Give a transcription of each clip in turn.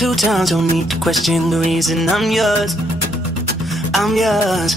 two times, don't need to question the reason I'm yours. I'm yours.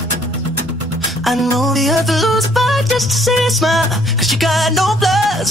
I know the will lose a fight just to see a smile. Cause you got no flaws,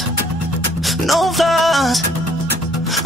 no flaws.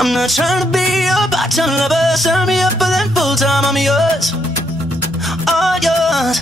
I'm not trying to be your part-time lover. Sign me up for full-time. I'm yours, all yours.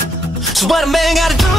So what a man gotta do?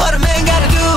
What a man gotta do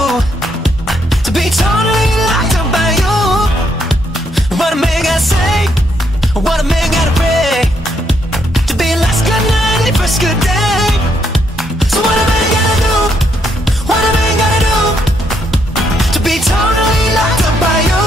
to be totally locked up by you? What a man gotta say? What a man gotta pray to be last good night and first good day. So what a man gotta do? What a man gotta do to be totally locked up by you?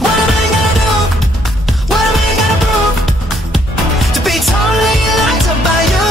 What a man gotta do? What a man gotta prove to be totally locked up by you?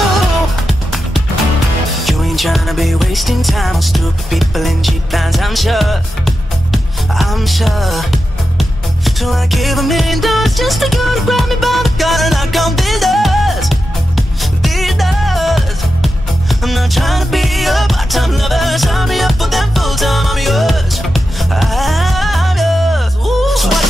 You ain't trying to be wasting time on stupid people and cheap lines. I'm sure.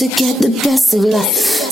to get the best of life.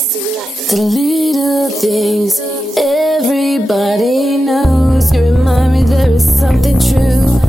The little things everybody knows. You remind me there is something true.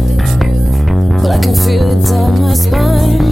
But I can feel it down my spine.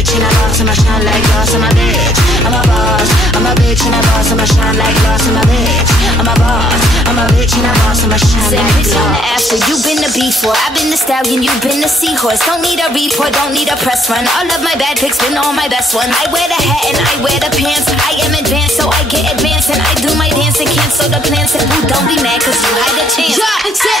And cancel the plans. And boo, don't be mad, cause you had a chance.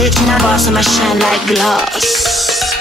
Bitch and a boss, I'ma shine like glass.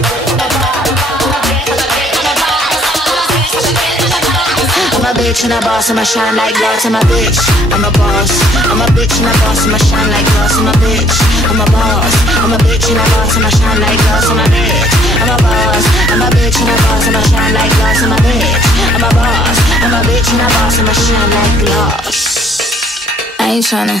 I'm a bitch and a boss, I'ma shine like glass. I'm a bitch, I'm a boss. I'm a bitch and a boss, I'ma shine like glass. I'm a bitch, I'm a boss. I'm a bitch and a boss, I'ma shine like glass. I'm a bitch, I'm a boss. I'm a bitch and a boss, I'ma shine like glass. I'm a bitch, I'm a boss. I'm a bitch and a boss, I'ma shine like glass. I ain't tryna.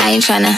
I ain't tryna.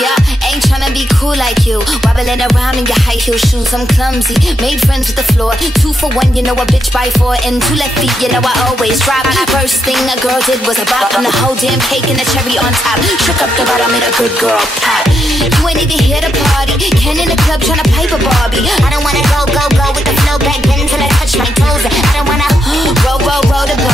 Yeah, ain't tryna be cool like you. Wobbling around in your high heel shoes, I'm clumsy. Made friends with the floor. Two for one, you know a bitch by four. And two left feet, you know I always drop. First thing a girl did was a bop on the whole damn cake and the cherry on top. Shook up the bottom, made a good girl pop. You ain't even here to party. Ken in the club tryna pipe a Barbie. I don't wanna go, go, go with the flow back then till I touch my toes. I don't wanna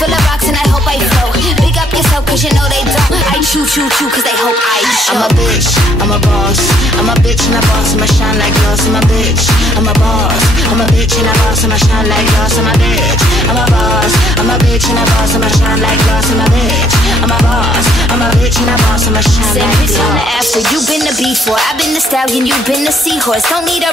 full of rocks and I hope I float. Big up yourself cause you know they don't. I chew, chew, chew cause they hope I show. I'm a bitch, I'm a boss. I'm a bitch and a boss, I'ma shine like glass. I'm a bitch, I'm a boss. I'm a bitch and a boss, I'ma shine like glass. I'm a bitch, I'm a boss. I'm a bitch and a boss, I'ma shine like glass. I'm a bitch, I'm a boss. I'm a bitch and a boss, I'ma shine Say like bitch on the after, you been the before. I've been the stallion, you been the seahorse. Don't need a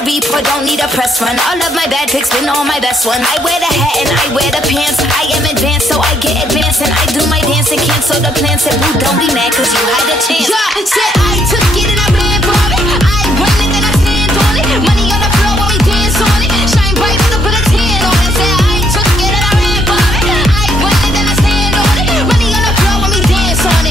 report, don't need a press run. All of my bad pics been all my best ones. I wear the hat and I wear the pants. I am advanced, so I get advanced. And I do my dance and cancel the plans. Said boo, don't be mad, cause you had a chance. Yeah, said I took